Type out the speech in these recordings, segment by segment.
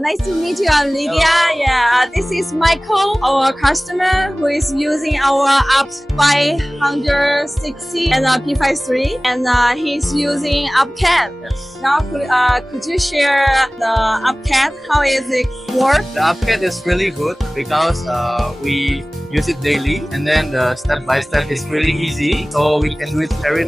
Nice to meet you, I'm Lydia. Yeah, this is Michael, our customer who is using our UP 560 and uh, P53, and uh, he's using UPCAD. Yes. Now, could, uh, could you share the UPCAD? How is it work? The UPCAD is really good because uh, we use it daily and then the step by step is really easy so we can do it very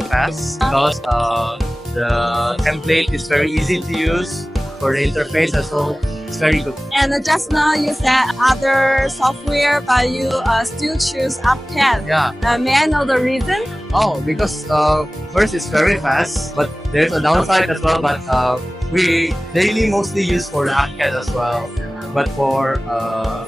fast because uh, the template is very easy to use for the interface as well it's very good. And just now you said other software, but you uh, still choose UPCAD. Yeah. Uh, may I know the reason? Oh, because uh, first it's very fast, but there's a downside as well. But uh, we daily mostly use for the UPCAD as well. But for uh,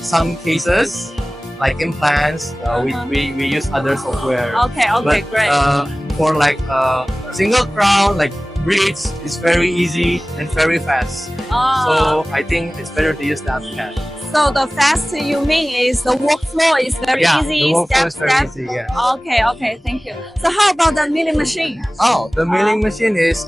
some cases, like implants, uh, we, Uh-huh. we, we use other software. Okay, okay, but, great. Uh, for like uh, single crown, like bridge, is very easy and very fast. Oh. So I think it's better to use the UPCAD. So the fast you mean is the workflow is very Yeah, easy, the workflow step is very step. easy, yeah. Okay, okay, thank you. So how about the milling machine? Oh, the milling machine is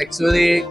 actually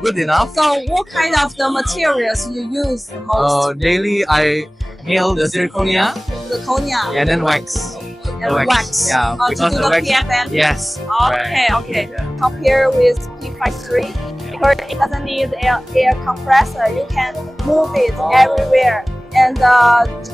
good enough. So what kind of the materials you use the Uh, daily I mill the zirconia Zirconia and then wax. the wax. wax, yeah, Uh, because the the wax- PFM. Yes. Okay, right. okay. Yeah. Compare with P53 because it doesn't need air, air compressor. You can move it Oh. everywhere. And the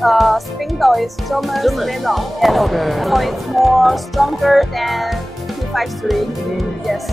uh, spindle is German German. spindle. Okay. So it's more stronger than P53. Yes.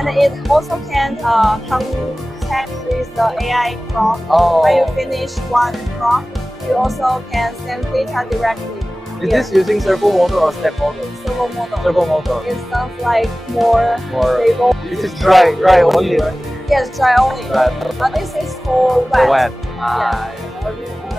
And it also can uh, contact with the AI prompt. Oh. When you finish one prompt, you also can send data directly. Is this using servo motor or step motor? servo model? Servo motor. It sounds like more Or stable. this is dry, dry only, right? Yes, dry only. Dry. But this is for wet. For wet. Ah,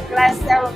Glass ceramic.